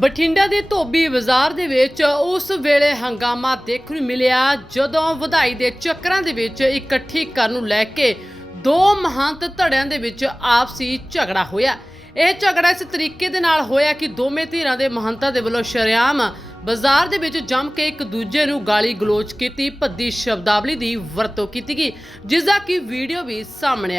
ਬਠਿੰਡਾ ਦੇ ਧੋਬੀ ਬਾਜ਼ਾਰ ਦੇ ਵਿੱਚ ਉਸ ਵੇਲੇ ਹੰਗਾਮਾ ਦੇਖਣ ਨੂੰ ਮਿਲਿਆ ਜਦੋਂ ਵਧਾਈ ਦੇ ਚੱਕਰਾਂ ਦੇ ਵਿੱਚ ਇਕੱਠੀ ਕਰਨ ਨੂੰ ਲੈ ਕੇ ਦੋ ਮਹੰਤ ਧੜਿਆਂ ਦੇ ਵਿੱਚ ਆਪਸੀ ਝਗੜਾ ਹੋਇਆ। ਇਹ ਝਗੜਾ ਇਸ ਤਰੀਕੇ ਦੇ ਨਾਲ ਹੋਇਆ ਕਿ ਦੋਵੇਂ ਧਿਰਾਂ ਦੇ ਮਹੰਤਾਂ ਦੇ ਵੱਲੋਂ ਸ਼ਰੇਆਮ ਬਾਜ਼ਾਰ ਦੇ ਵਿੱਚ ਜੰਮ ਕੇ ਇੱਕ ਦੂਜੇ ਨੂੰ ਗਾਲੀ ਗਲੋਚ ਕੀਤੀ, ਭੱਦੀ ਸ਼ਬਦਾਵਲੀ ਦੀ ਵਰਤੋਂ ਕੀਤੀ ਗਈ ਜਿਸ ਦਾ ਕਿ ਵੀਡੀਓ ਵੀ ਸਾਹਮਣੇ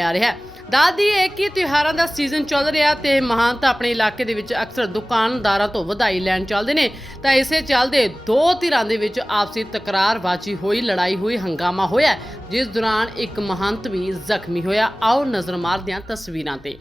ਆ ਰਿਹਾ ਹੈ। ਦਾਦੀ ਇਹ ਕਿ ਤਿਉਹਾਰਾਂ ਦਾ ਸੀਜ਼ਨ ਚੱਲ ਰਿਹਾ ਤੇ ਮਹਾਨਤਾ ਆਪਣੇ ਇਲਾਕੇ ਦੇ ਵਿੱਚ ਅਕਸਰ ਦੁਕਾਨਦਾਰਾਂ ਤੋਂ ਵਧਾਈ ਲੈਣ ਚੱਲਦੇ ਨੇ। ਤਾਂ ਇਸੇ ਚੱਲਦੇ ਦੋ ਧਿਰਾਂ ਦੇ ਵਿੱਚ ਆਪਸੀ ਤਕਰਾਰਬਾਜ਼ੀ ਹੋਈ, ਲੜਾਈ ਹੋਈ, ਹੰਗਾਮਾ ਹੋਇਆ ਜਿਸ ਦੌਰਾਨ ਇੱਕ ਮਹੰਤ ਵੀ ਜ਼ਖਮੀ ਹੋਇਆ। ਆਓ ਨਜ਼ਰ ਮਾਰਦੇ ਹਾਂ ਤਸਵੀਰਾਂ ਤੇ।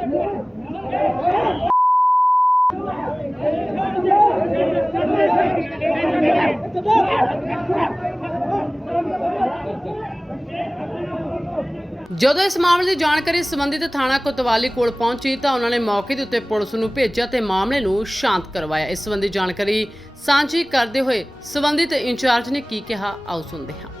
ਜਦੋਂ ਇਸ ਮਾਮਲੇ ਦੀ ਜਾਣਕਾਰੀ ਸੰਬੰਧਿਤ ਥਾਣਾ ਕੋਤਵਾਲੀ ਕੋਲ ਪਹੁੰਚੀ ਤਾਂ ਉਹਨਾਂ ਨੇ ਮੌਕੇ ਦੇ ਉੱਤੇ ਪੁਲਿਸ ਨੂੰ ਭੇਜਿਆ ਤੇ ਮਾਮਲੇ ਨੂੰ ਸ਼ਾਂਤ ਕਰਵਾਇਆ। ਇਸ ਸੰਬੰਧੀ ਜਾਣਕਾਰੀ ਸਾਂਝੀ ਕਰਦੇ ਹੋਏ ਸੰਬੰਧਿਤ ਇੰਚਾਰਜ ਨੇ ਕੀ ਕਿਹਾ, ਆਓ ਸੁਣਦੇ ਹਾਂ।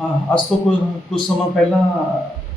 ਹਾਂ, ਅੱਜ ਤੋਂ ਕੁਝ ਕੁਝ ਸਮਾਂ ਪਹਿਲਾਂ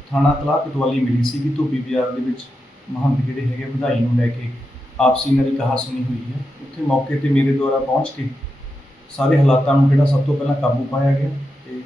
ਥਾਣਾ ਤਲਾਹ ਕਤਵਾਲੀ ਮਿਲੀ ਸੀ ਕਿ ਧੋਬੀ ਬਾਜ਼ਾਰ ਦੇ ਵਿੱਚ। ਮਹੰਤ ਜਿਹੜੇ ਹੈਗੇ ਵਧਾਈ ਨੂੰ ਲੈ ਕੇ ਆਪਸੀ ਨਾਲ ਦੀ ਕਹਾਸੁਣੀ ਹੋਈ ਹੈ। ਉੱਥੇ ਮੌਕੇ ਤੇ ਮੇਰੇ ਦੁਆਰਾ ਪਹੁੰਚ ਕੇ ਸਾਰੇ ਹਾਲਾਤਾਂ ਨੂੰ ਜਿਹੜਾ ਸਭ ਤੋਂ ਪਹਿਲਾਂ ਕਾਬੂ ਪਾਇਆ ਗਿਆ ਤੇ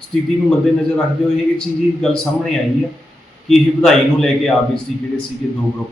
ਸਥਿਤੀ ਨੂੰ ਮੱਦੇਨਜ਼ਰ ਰੱਖਦੇ ਹੋਏ ਇਹ ਚੀਜ਼, ਇਹ ਗੱਲ ਸਾਹਮਣੇ ਆਈ ਹੈ ਕਿ ਇਹ ਵਧਾਈ ਨੂੰ ਲੈ ਕੇ ਆਪਸੀ ਜਿਹੜੇ ਸੀਗੇ ਦੋ ਗਰੁੱਪ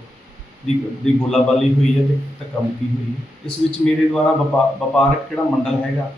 ਦੀ ਦੀ ਗੋਲਾਬਾਲੀ ਹੋਈ ਹੈ ਤੇ ਧੱਕਾ ਮੁੱਕੀ ਹੋਈ ਹੈ। ਇਸ ਵਿੱਚ ਮੇਰੇ ਦੁਆਰਾ ਵਪਾ- ਵਪਾਰਕ ਜਿਹੜਾ ਮੰਡਲ ਹੈਗਾ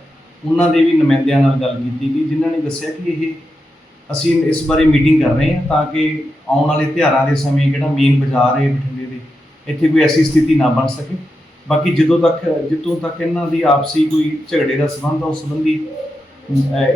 ਉਹਨਾਂ ਦੇ ਵੀ ਨੁਮਾਇੰਦਿਆਂ ਨਾਲ ਗੱਲ ਕੀਤੀ ਗਈ, ਜਿਨ੍ਹਾਂ ਨੇ ਦੱਸਿਆ ਕਿ ਇਹ ਅਸੀਂ ਇਸ ਬਾਰੇ ਮੀਟਿੰਗ ਕਰ ਰਹੇ ਹਾਂ ਤਾਂ ਕਿ ਆਉਣ ਵਾਲੇ ਤਿਉਹਾਰਾਂ ਦੇ ਸਮੇਂ ਜਿਹੜਾ ਮੇਨ ਬਾਜ਼ਾਰ ਹੈ ਬਠਿੰਡੇ ਦੇ, ਇੱਥੇ ਕੋਈ ਐਸੀ ਸਥਿਤੀ ਨਾ ਬਣ ਸਕੇ। ਬਾਕੀ ਜਦੋਂ ਤੱਕ ਜਿੱਥੋਂ ਤੱਕ ਇਹਨਾਂ ਦੀ ਆਪਸੀ ਕੋਈ ਝਗੜੇ ਦਾ ਸਬੰਧ ਆ, ਉਸ ਸੰਬੰਧੀ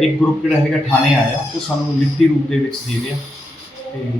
ਇੱਕ ਗਰੁੱਪ ਜਿਹੜਾ ਹੈਗਾ ਥਾਣੇ ਆਇਆ, ਉਹ ਸਾਨੂੰ ਲਿਖਤੀ ਰੂਪ ਦੇ ਵਿੱਚ ਦੇ ਰਿਹਾ ਤੇ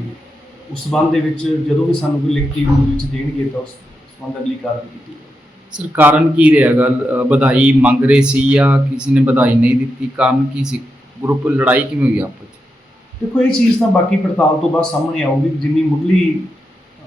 ਉਸ ਸੰਬੰਧ ਦੇ ਵਿੱਚ ਜਦੋਂ ਵੀ ਸਾਨੂੰ ਕੋਈ ਲਿਖਤੀ ਰੂਪ ਵਿੱਚ ਦੇਣਗੇ ਤਾਂ ਉਸ ਸੰਬੰਧ ਅਗਲੀ ਕਾਰਵਾਈ ਕੀਤੀ ਜਾਵੇਗੀ ਸਰ ਕਾਰਨ ਕੀ ਰਿਹਾ ਗੱਲ? ਅ, ਵਧਾਈ ਮੰਗ ਰਹੇ ਸੀ ਜਾਂ ਕਿਸੇ ਨੇ ਵਧਾਈ ਨਹੀਂ ਦਿੱਤੀ? ਕਾਰਨ ਕੀ ਸੀ? ਗਰੁੱਪ ਲੜਾਈ ਕਿਵੇਂ ਹੋਈ ਆਪਸ 'ਚ ਦੇਖੋ ਇਹ ਚੀਜ਼ ਤਾਂ ਬਾਕੀ ਪੜਤਾਲ ਤੋਂ ਬਾਅਦ ਸਾਹਮਣੇ ਆਊਗੀ। ਜਿੰਨੀ ਮੁੱਢਲੀ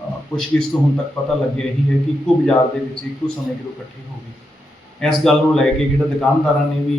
ਅਹ, ਪੁੱਛਗਿੱਛ ਤੋਂ ਹੁਣ ਤੱਕ ਪਤਾ ਲੱਗਿਆ ਇਹੀ ਹੈ ਕਿ ਇੱਕੋ ਬਾਜ਼ਾਰ ਦੇ ਵਿੱਚ ਇੱਕੋ ਸਮੇਂ ਜਦੋਂ ਇਕੱਠੇ ਹੋ ਗਏ ਇਸ ਗੱਲ ਨੂੰ ਲੈ ਕੇ ਜਿਹੜਾ ਦੁਕਾਨਦਾਰਾਂ ਨੇ ਵੀ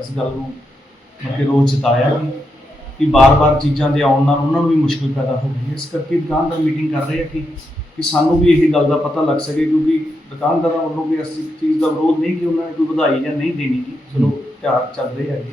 ਇਸ ਗੱਲ ਨੂੰ ਮਤਲਬ ਕਿ ਰੋਜ਼ ਜਤਾਇਆ। ਕਿ ਕਿ ਬਾਰ-ਬਾਰ ਚੀਜ਼ਾਂ ਦੇ ਆਉਣ ਨਾਲ ਉਹਨਾਂ ਨੂੰ ਵੀ ਮੁਸ਼ਕਲ ਪੈਦਾ ਹੋ ਰਹੀ ਹੈ। ਇਸ ਕਰਕੇ ਦੁਕਾਨਦਾਰ ਮੀਟਿੰਗ ਕਰ ਰਹੇ ਆ ਕਿ ਕਿ ਸਾਨੂੰ ਵੀ ਇਹ ਗੱਲ ਦਾ ਪਤਾ ਲੱਗ ਸਕੇ ਕਿਉਂਕਿ ਦੁਕਾਨਦਾਰਾਂ ਵੱਲੋਂ ਵੀ ਇਸ ਚੀਜ਼ ਦਾ ਵਿਰੋਧ ਨਹੀਂ ਕਿ ਉਹਨਾਂ ਨੇ ਕੋਈ ਵਧਾਈ ਜਾਂ ਨਹੀਂ ਦੇਣੀ ਗੀ ਚਲੋ ਤਿਉਹਾਰ ਚੱਲ ਰਹੇ ਹੈਗੇ।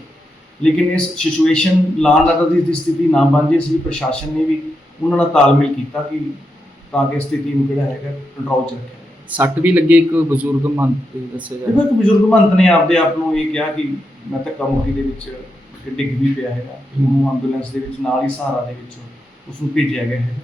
ਲੇਕਿਨ ਇਸ ਸਿਚੁਏਸ਼ਨ ਲਾਅ ਆਰਡਰ ਦੀ ਦੀ ਸਥਿਤੀ ਨਾ ਬਣ ਜੇ ਲਈ ਪ੍ਰਸ਼ਾਸਨ ਨੇ ਵੀ ਉਹਨਾਂ ਨਾਲ ਤਾਲਮੇਲ ਕੀਤਾ ਕਿ ਤਾਂ ਕਿ ਸਥਿਤੀ ਨੂੰ ਜਿਹੜਾ ਹੈਗਾ ਕੰਟਰੋਲ 'ਚ ਰੱਖਿਆ ਸੱਟ ਵੀ ਲੱਗੀ ਇੱਕ ਬਜ਼ੁਰਗ ਮਨ ਤੇ ਦੱਸਿਆ ਜਾ ਇੱਕ ਬਜ਼ੁਰਗ ਮਹੰਤ ਨੇ ਆਪਦੇ ਆਪ ਨੂੰ ਇਹ ਕਿਹਾ ਕਿ ਮੈਂ ਧੱਕਾ ਮੁੱਕੀ ਦੇ ਵਿੱਚ ਡਿੱਗ ਵੀ ਪਿਆ ਹੈਗਾ ਉਹਨੂੰ ਐਂਬੂਲੈਂਸ ਦੇ ਵਿੱਚ ਨਾਲ ਹੀ ਸਹਾਰਾ ਦੇ ਵਿੱਚ ਉਸ ਨੂੰ ਭੇਜਿਆ ਗਿਆ ਹੈ।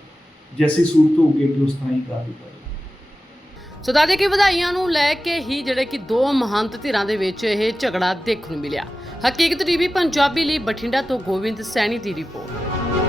ਜੈਸੀ ਸੂਰਤ ਹੋਊਗੀ, ਅੱਗੇ ਉਸ ਤਰ੍ਹਾਂ ਹੀ ਕਾਰਵਾਈ ਕਰਾਂਗੇ ਸੋ ਦਾਦੇ ਕੀ ਵਧਾਈਆਂ ਨੂੰ ਲੈ ਕੇ ਹੀ ਜਿਹੜੇ ਕਿ ਦੋ ਮਹੰਤ ਧਿਰਾਂ ਦੇ ਵਿੱਚ ਇਹ ਝਗੜਾ ਦੇਖਣ ਨੂੰ ਮਿਲਿਆ। ਹਕੀਕਤ ਟੀਵੀ, ਪੰਜਾਬੀ ਲਈ ਬਠਿੰਡਾ ਤੋਂ ਗੋਬਿੰਦ ਸੈਣੀ ਦੀ ਰਿਪੋਰਟ।